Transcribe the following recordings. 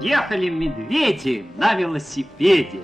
Ехали медведи на велосипеде,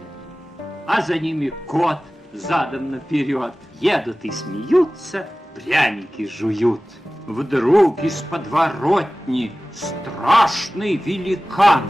а за ними кот задом наперед. Едут и смеются, пряники жуют. Вдруг из подворотни страшный великан,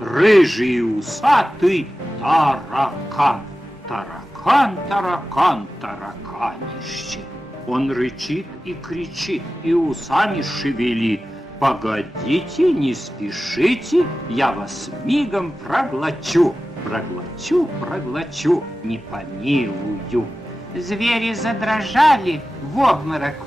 рыжий и усатый таракан. Таракан, таракан, тараканище. Он рычит и кричит, и усами шевелит. Погодите, не спешите, я вас мигом проглочу. Проглочу, проглочу, не помилую. Звери задрожали, в обморок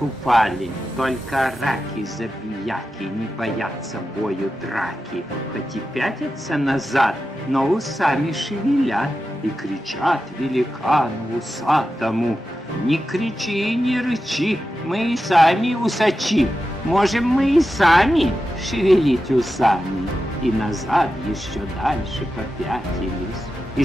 упали. Только раки-забияки не боятся бою драки. Хоть и пятятся назад, но усами шевелят И кричат великану усатому. Не кричи не рычи, мы и сами усачи. Можем мы и сами шевелить усами. И назад еще дальше попятились. И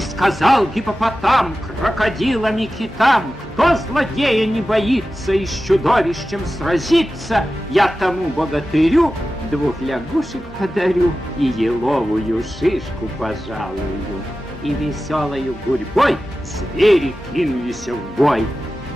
сказал гипопотам крокодилам и китам, Кто злодея не боится и с чудовищем сразиться, Я тому богатырю двух лягушек подарю И еловую шишку пожалую. И веселою гурьбой звери кинулись в бой.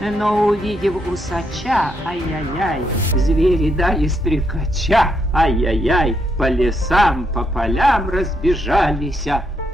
Но увидев усача, ай-яй-яй, звери дали стрекача, ай-яй-яй, по лесам, по полям разбежались,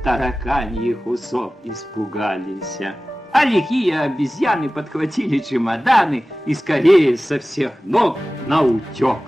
тараканьих усов испугались. А лихие обезьяны подхватили чемоданы и скорее со всех ног на утек.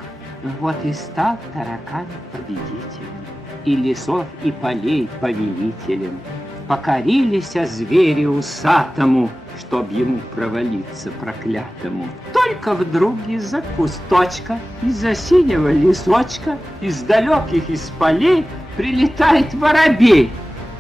Вот и стал таракан победителем, и лесов, и полей повелителем. Покорились звери усатому, чтоб ему провалиться проклятому. Только вдруг из-за кусточка, из-за синего лесочка, из далеких из полей прилетает воробей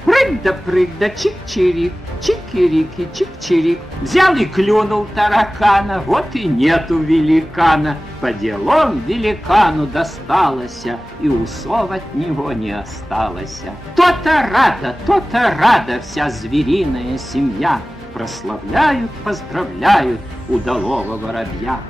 Прыг да прыг да чик-чирик, чик-кирики, чик-чирик. Взял и клюнул таракана, вот и нету великана. По делам великану досталось, и усов от него не осталось. То-то рада, то-то рада вся звериная семья. Прославляют, поздравляют удалого воробья.